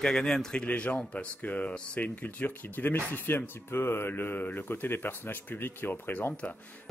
Kagane intrigue les gens parce que c'est une culture qui, démystifie un petit peu euh, le, côté des personnages publics qu'ils représentent.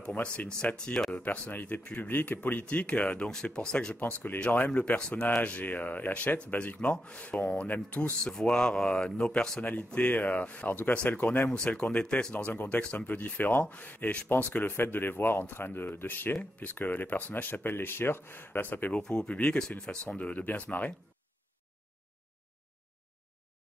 Pour moi, c'est une satire de personnalité publique et politique. Euh, donc c'est pour ça que je pense que les gens aiment le personnage et, euh, achètent, basiquement. On aime tous voir nos personnalités, en tout cas celles qu'on aime ou celles qu'on déteste, dans un contexte un peu différent. Et je pense que le fait de les voir en train de, chier, puisque les personnages s'appellent les chieurs, là ça plaît beaucoup au public et c'est une façon de bien se marrer.